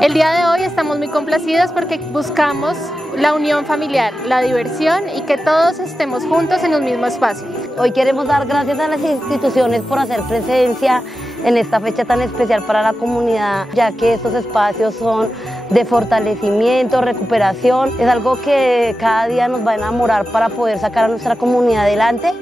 El día de hoy estamos muy complacidos porque buscamos la unión familiar, la diversión y que todos estemos juntos en un mismo espacio. Hoy queremos dar gracias a las instituciones por hacer presencia en esta fecha tan especial para la comunidad, ya que estos espacios son de fortalecimiento, recuperación, es algo que cada día nos va a enamorar para poder sacar a nuestra comunidad adelante.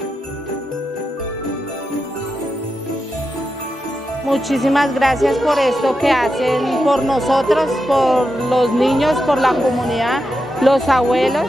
Muchísimas gracias por esto que hacen por nosotros, por los niños, por la comunidad, los abuelos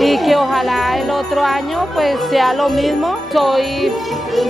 y que ojalá el otro año pues sea lo mismo. Soy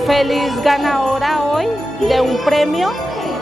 feliz ganadora hoy de un premio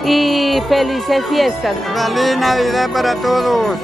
y felices fiestas. Feliz Navidad para todos.